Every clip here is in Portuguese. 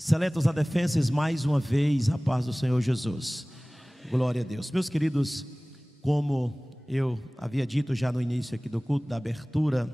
Seletos a defensas mais uma vez, a paz do Senhor Jesus. Glória a Deus. Meus queridos, como eu havia dito já no início aqui do culto, da abertura,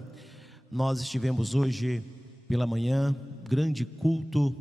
nós estivemos hoje pela manhã, grande culto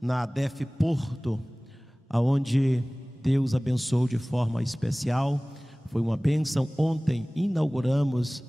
na ADEF Porto, aonde Deus abençoou de forma especial. Foi uma bênção. Ontem inauguramos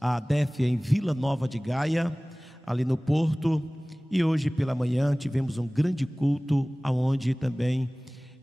a ADEF em Vila Nova de Gaia, ali no Porto e hoje pela manhã tivemos um grande culto, aonde também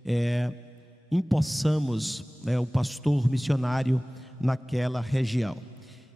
é, empossamos né, o pastor missionário naquela região.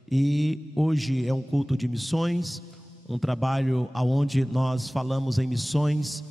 E hoje é um culto de missões, um trabalho aonde nós falamos em missões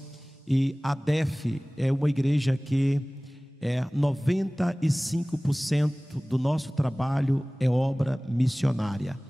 e a DEF é uma igreja que é 95% do nosso trabalho é obra missionária.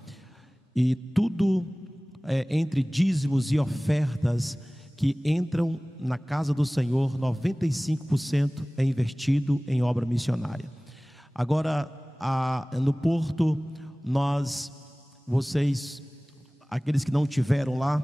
E tudo é, entre dízimos e ofertas que entram na casa do Senhor, 95% é investido em obra missionária. Agora, a, no Porto, nós, vocês, aqueles que não tiveram lá,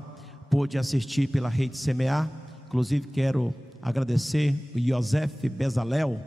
pôde assistir pela rede Semear. Inclusive, quero agradecer o Josef Bezalel,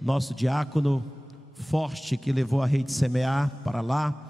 nosso diácono forte que levou a rede Semear para lá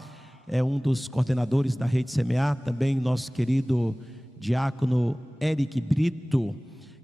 é um dos coordenadores da Rede Semear, também nosso querido diácono Eric Brito,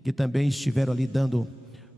que também estiveram ali dando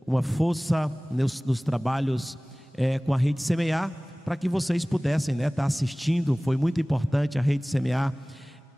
uma força nos, nos trabalhos é, com a Rede Semear, para que vocês pudessem estar né, tá assistindo, foi muito importante a Rede Semear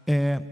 é,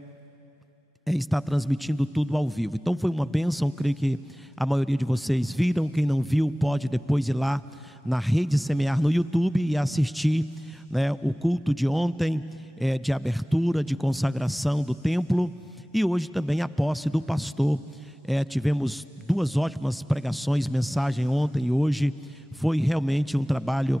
é, estar transmitindo tudo ao vivo. Então foi uma bênção, creio que a maioria de vocês viram, quem não viu pode depois ir lá na Rede Semear no YouTube e assistir né, o culto de ontem é, de abertura, de consagração do templo e hoje também a posse do pastor. É, tivemos duas ótimas pregações, mensagem ontem e hoje. Foi realmente um trabalho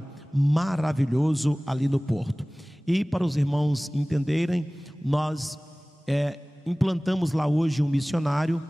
maravilhoso ali no Porto. E para os irmãos entenderem, nós é, implantamos lá hoje um missionário,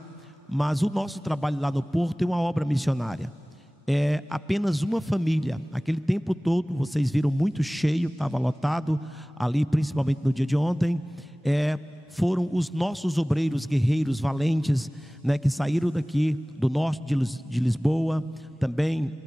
mas o nosso trabalho lá no Porto é uma obra missionária é, apenas uma família. Aquele tempo todo, vocês viram muito cheio, estava lotado ali, principalmente no dia de ontem. É, foram os nossos obreiros guerreiros valentes, né, que saíram daqui do norte de, Lisboa, também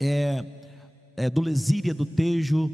é, é, do Lesíria do Tejo,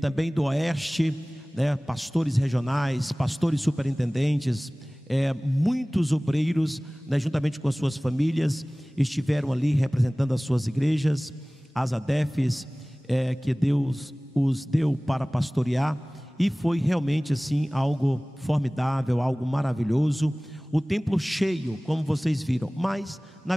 também do Oeste, né, pastores regionais, pastores superintendentes, é, muitos obreiros, né, juntamente com as suas famílias, estiveram ali representando as suas igrejas, as ADEFs é, que Deus os deu para pastorear, e foi realmente assim algo formidável, algo maravilhoso. O templo cheio, como vocês viram, mas na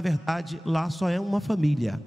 verdade lá só é uma família,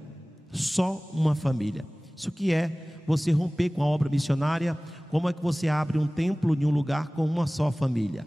só uma família. Isso que é você romper com a obra missionária, como é que você abre um templo em um lugar com uma só família,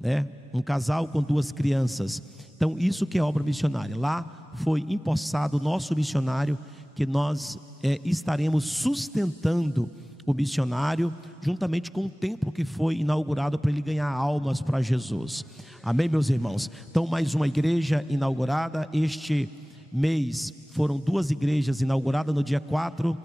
né? Um casal com duas crianças. Então, isso que é obra missionária. Lá foi empossado o nosso missionário, que nós é, estaremos sustentando o missionário, juntamente com o templo que foi inaugurado para ele ganhar almas para Jesus. Amém, meus irmãos? Então, mais uma igreja inaugurada. Este mês foram duas igrejas inauguradas no dia 4,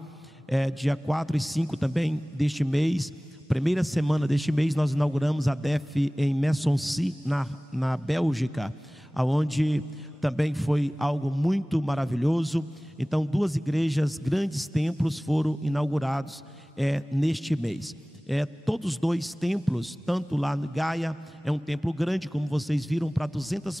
é, dia 4 e 5 também deste mês primeira semana deste mês, nós inauguramos a DEF em Messoncy, na, na Bélgica, aonde também foi algo muito maravilhoso. Então, duas igrejas, grandes templos foram inaugurados é, neste mês. É, todos dois templos, tanto lá em Gaia, é um templo grande, como vocês viram, para 200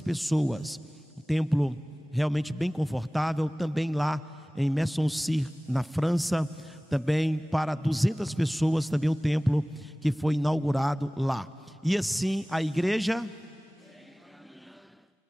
pessoas. Um templo realmente bem confortável. Também lá em Messoncy, na França, também para 200 pessoas, também o templo que foi inaugurado lá. E assim a igreja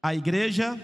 a igreja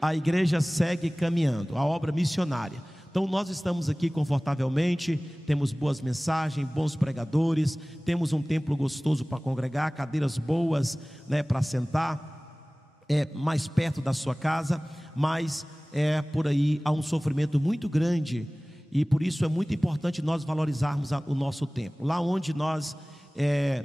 a igreja segue caminhando, a obra missionária. Então nós estamos aqui confortavelmente, temos boas mensagens, bons pregadores, temos um templo gostoso para congregar, cadeiras boas, né, para sentar, é mais perto da sua casa, mas é por aí há um sofrimento muito grande e por isso é muito importante nós valorizarmos o nosso tempo. Lá onde nós é,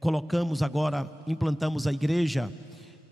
colocamos agora, implantamos a igreja,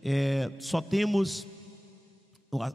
é, só temos,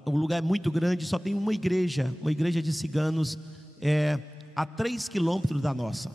o lugar é muito grande, só tem uma igreja, uma igreja de ciganos é, a 3 quilômetros da nossa.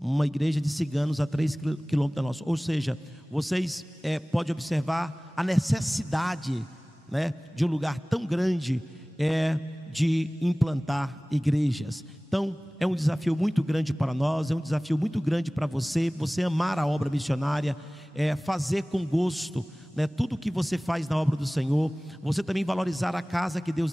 Uma igreja de ciganos a 3 quilômetros da nossa. Ou seja, vocês é, podem observar a necessidade né, de um lugar tão grande é de implantar igrejas. Então, é um desafio muito grande para nós, é um desafio muito grande para você, você amar a obra missionária, é, fazer com gosto né, tudo que você faz na obra do Senhor, você também valorizar a casa que Deus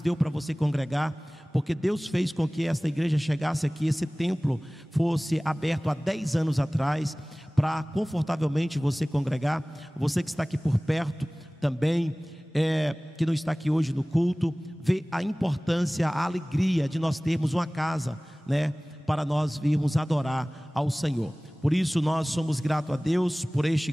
deu para você congregar, porque Deus fez com que esta igreja chegasse aqui, esse templo fosse aberto há 10 anos atrás, para confortavelmente você congregar, você que está aqui por perto também, é, que não está aqui hoje no culto, vê a importância, a alegria de nós termos uma casa, né, para nós virmos adorar ao Senhor. Por isso nós somos gratos a Deus por este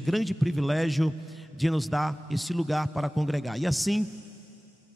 grande privilégio de nos dar esse lugar para congregar. E assim,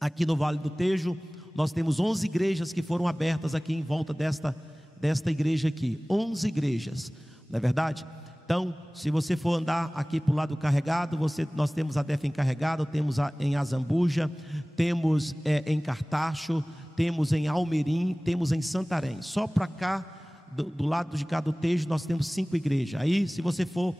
aqui no Vale do Tejo, nós temos 11 igrejas que foram abertas aqui em volta desta desta igreja aqui. 11 igrejas, não é verdade? Então, se você for andar aqui para o lado carregado, você, nós temos a DEF encarregada, temos a, em Azambuja, temos é, em Cartacho, temos em Almerim, temos em Santarém. Só para cá, do, do, lado de cá do Tejo, nós temos cinco igrejas. Aí, se você for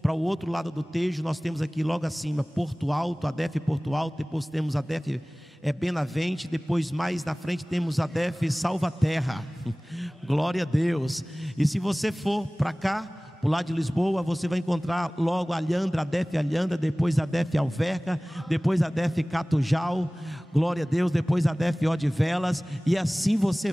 para o outro lado do Tejo, nós temos aqui logo acima Porto Alto, a DEF Porto Alto, depois temos a DEF é, Benavente, depois mais na frente temos a DEF Salvaterra. Glória a Deus. E se você for para cá, por lá de Lisboa, você vai encontrar logo a Alhandra, a Def Alhandra, depois a Def Alverca, depois a Def Catujal, glória a Deus, depois a Def Odivelas, e assim você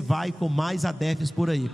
vai com mais adefes por aí.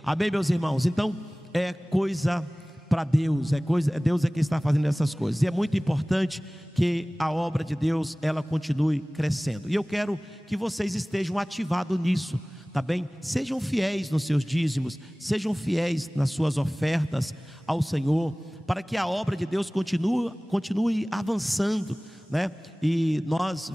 Amém, meus irmãos? Então, é coisa para Deus, é coisa, é Deus é que está fazendo essas coisas. E é muito importante que a obra de Deus ela continue crescendo. E eu quero que vocês estejam ativados nisso tá bem? Sejam fiéis nos seus dízimos, sejam fiéis nas suas ofertas ao Senhor, para que a obra de Deus continue, continue avançando, né? E nós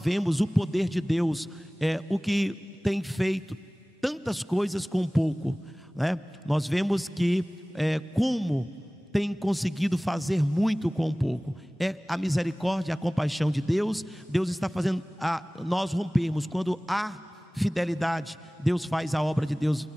vemos o poder de Deus, é o que tem feito tantas coisas com pouco, né? Nós vemos que é, como tem conseguido fazer muito com pouco. É a misericórdia, a compaixão de Deus. Deus está fazendo a nós rompermos quando há fidelidade, Deus faz a obra de Deus,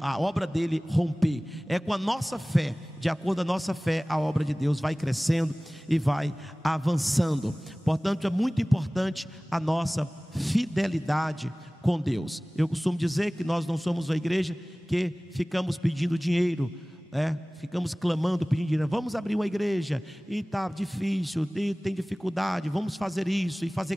a obra dele romper. É com a nossa fé, de acordo com a nossa fé, a obra de Deus vai crescendo e vai avançando. Portanto, é muito importante a nossa fidelidade com Deus. Eu costumo dizer que nós não somos uma igreja que ficamos pedindo dinheiro é, ficamos clamando, pedindo dinheiro. Vamos abrir uma igreja e está difícil, e tem dificuldade. Vamos fazer isso e fazer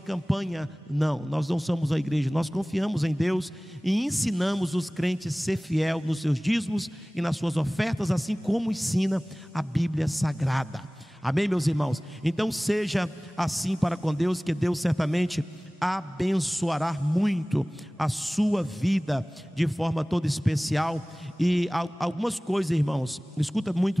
campanha. Não, nós não somos a igreja. Nós confiamos em Deus e ensinamos os crentes a ser fiel nos seus dízimos e nas suas ofertas, assim como ensina a Bíblia Sagrada. Amém, meus irmãos? Então seja assim para com Deus, que Deus certamente abençoará muito a sua vida de forma toda especial. E algumas coisas, irmãos, escuta muito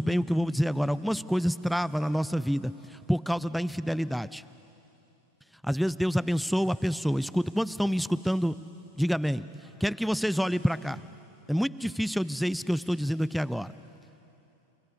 bem o que eu vou dizer agora. Algumas coisas travam na nossa vida por causa da infidelidade. Às vezes Deus abençoa a pessoa. Escuta, quantos estão me escutando? Diga amém. Quero que vocês olhem para cá. É muito difícil eu dizer isso que eu estou dizendo aqui agora.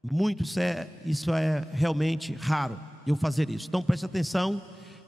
Muito, isso é, isso é realmente raro eu fazer isso. Então preste atenção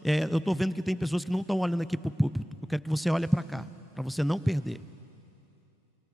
é, eu estou vendo que tem pessoas que não estão olhando aqui para o púlpito. Eu quero que você olhe para cá, para você não perder.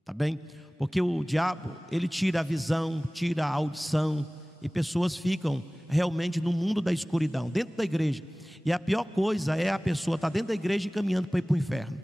Tá bem? Porque o diabo, ele tira a visão, tira a audição, e pessoas ficam realmente no mundo da escuridão, dentro da igreja. E a pior coisa é a pessoa estar tá dentro da igreja e caminhando para ir para o inferno.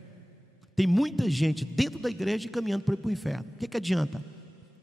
Tem muita gente dentro da igreja e caminhando para ir para o inferno. O que, que adianta?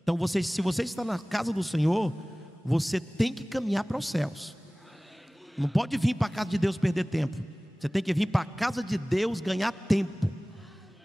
Então, você, se você está na casa do Senhor, você tem que caminhar para os céus. Não pode vir para a casa de Deus perder tempo. Você tem que vir para a casa de Deus ganhar tempo.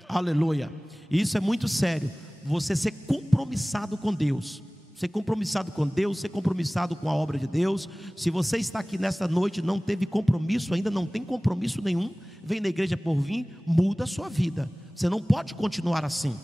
Aleluia. Isso é muito sério. Você ser compromissado com Deus. Ser compromissado com Deus, ser compromissado com a obra de Deus. Se você está aqui nesta noite não teve compromisso, ainda não tem compromisso nenhum, vem na igreja por vir, muda a sua vida. Você não pode continuar assim.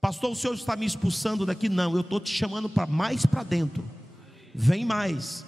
Pastor, o senhor está me expulsando daqui? Não, eu estou te chamando para mais para dentro. Vem mais,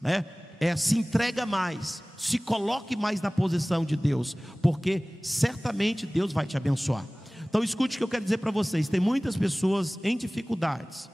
né? É, se entrega mais, se coloque mais na posição de Deus, porque certamente Deus vai te abençoar. Então escute o que eu quero dizer para vocês: tem muitas pessoas em dificuldades,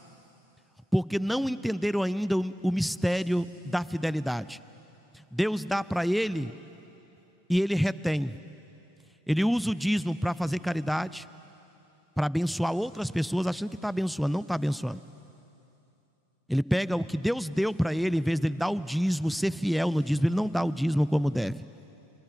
porque não entenderam ainda o, o mistério da fidelidade. Deus dá para ele e ele retém. Ele usa o dízimo para fazer caridade, para abençoar outras pessoas, achando que está abençoando, não está abençoando. Ele pega o que Deus deu para ele, em vez dele dar o dízimo, ser fiel no dízimo, ele não dá o dízimo como deve.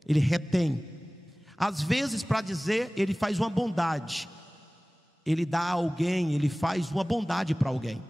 Ele retém. Às vezes, para dizer, ele faz uma bondade. Ele dá a alguém, ele faz uma bondade para alguém.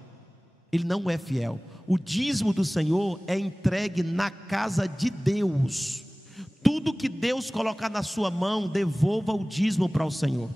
Ele não é fiel. O dízimo do Senhor é entregue na casa de Deus. Tudo que Deus colocar na sua mão, devolva o dízimo para o Senhor.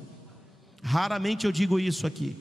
Raramente eu digo isso aqui.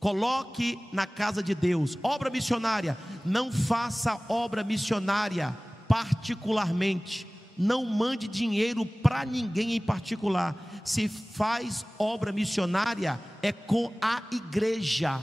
Coloque na casa de Deus. Obra missionária. Não faça obra missionária particularmente. Não mande dinheiro para ninguém em particular. Se faz obra missionária, é com a igreja.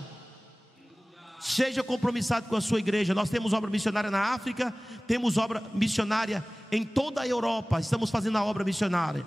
Seja compromissado com a sua igreja. Nós temos obra missionária na África, temos obra missionária em toda a Europa. Estamos fazendo a obra missionária.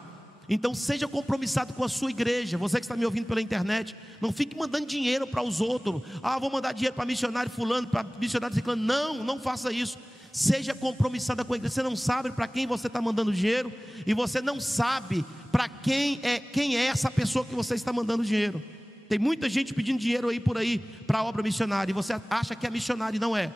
Então seja compromissado com a sua igreja. Você que está me ouvindo pela internet, não fique mandando dinheiro para os outros. Ah, vou mandar dinheiro para missionário fulano, para missionário ciclano. Não, não faça isso. Seja compromissada com a igreja. Você não sabe para quem você está mandando dinheiro e você não sabe para quem é quem é essa pessoa que você está mandando dinheiro. Tem muita gente pedindo dinheiro aí por aí para a obra missionária e você acha que é missionário e não é.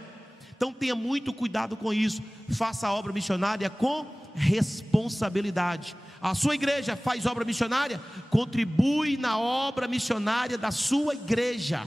Então tenha muito cuidado com isso. Faça a obra missionária com responsabilidade. A sua igreja faz obra missionária? Contribui na obra missionária da sua igreja.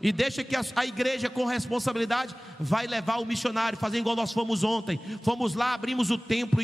E deixa que a, a, igreja com responsabilidade vai levar o missionário, fazer igual nós fomos ontem. Fomos lá, abrimos o templo,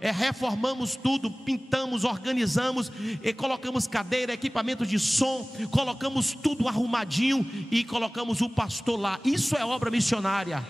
é, reformamos tudo, pintamos, organizamos, e colocamos cadeira, equipamento de som, colocamos tudo arrumadinho e colocamos o pastor lá. Isso é obra missionária.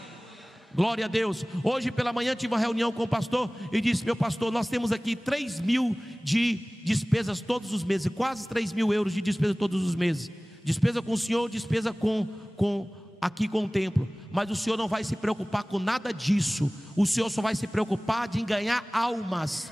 Glória a Deus. Hoje pela manhã tive uma reunião com o pastor e disse: Meu pastor, nós temos aqui 3 mil de despesas todos os meses, quase 3 mil euros de despesa todos os meses. Despesa com o senhor, despesa com, com aqui com o templo. Mas o senhor não vai se preocupar com nada disso. O senhor só vai se preocupar de ganhar almas.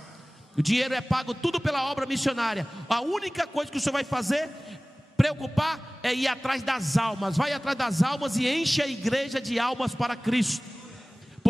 O dinheiro é pago tudo pela obra missionária. A única coisa que o senhor vai fazer preocupar é ir atrás das almas. Vai atrás das almas e enche a igreja de almas para Cristo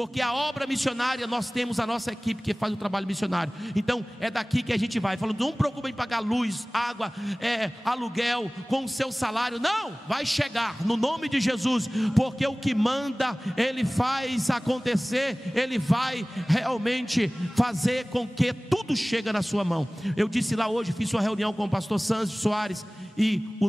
porque a obra missionária nós temos a nossa equipe que faz o trabalho missionário. Então é daqui que a gente vai. Falando, não preocupe em pagar luz, água, é, aluguel com o seu salário. Não, vai chegar no nome de Jesus, porque o que manda ele faz acontecer, ele vai realmente fazer com que tudo chegue na sua mão. Eu disse lá hoje, fiz uma reunião com o pastor Santos Soares e o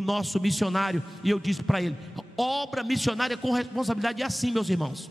nosso missionário, e eu disse para ele: obra missionária com responsabilidade é assim, meus irmãos.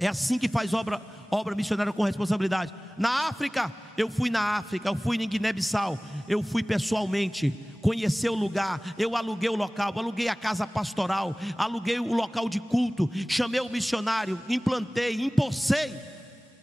É assim que faz obra, obra missionária com responsabilidade. Na África, eu fui na África, eu fui em Guiné-Bissau, eu fui pessoalmente conhecer o lugar, eu aluguei o local, aluguei a casa pastoral, aluguei o local de culto, chamei o missionário, implantei, impulsei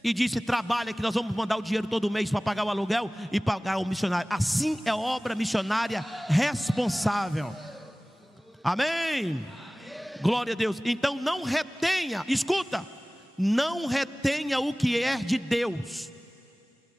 e disse: trabalha que nós vamos mandar o dinheiro todo mês para pagar o aluguel e pagar o missionário. Assim é obra missionária responsável. Amém? Amém. Glória a Deus. Então não retenha, escuta não retenha o que é de Deus.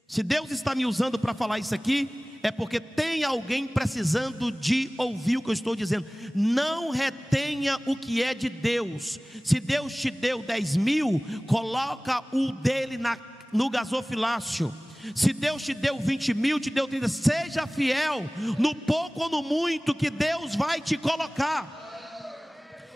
Se Deus está me usando para falar isso aqui, é porque tem alguém precisando de ouvir o que eu estou dizendo. Não retenha o que é de Deus. Se Deus te deu 10 mil, coloca o dele na, no gasofilácio. Se Deus te deu 20 mil, te deu 30, seja fiel no pouco ou no muito que Deus vai te colocar.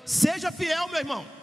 Seja fiel, meu irmão.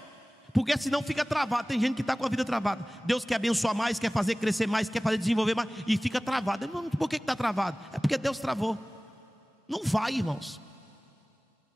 Porque senão fica travado. Tem gente que está com a vida travada. Deus quer abençoar mais, quer fazer crescer mais, quer fazer desenvolver mais, e fica travado. Por que está travado? É porque Deus travou. Não vai, irmãos.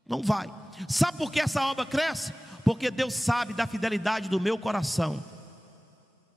Não vai. Sabe por que essa obra cresce? Porque Deus sabe da fidelidade do meu coração.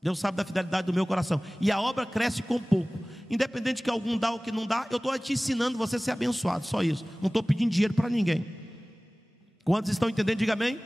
Deus sabe da fidelidade do meu coração. E a obra cresce com pouco. Independente que algum dá ou que não dá, eu estou te ensinando você a ser abençoado. Só isso. Não estou pedindo dinheiro para ninguém. Quantos estão entendendo? Diga amém.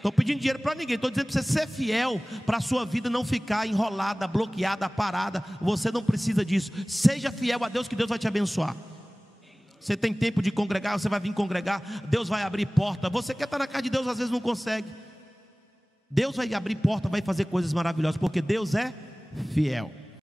Estou pedindo dinheiro para ninguém, estou dizendo para você ser fiel, para a sua vida não ficar enrolada, bloqueada, parada. Você não precisa disso. Seja fiel a Deus, que Deus vai te abençoar. Você tem tempo de congregar, você vai vir congregar, Deus vai abrir porta. Você quer estar na casa de Deus, às vezes não consegue. Deus vai abrir porta, vai fazer coisas maravilhosas, porque Deus é fiel.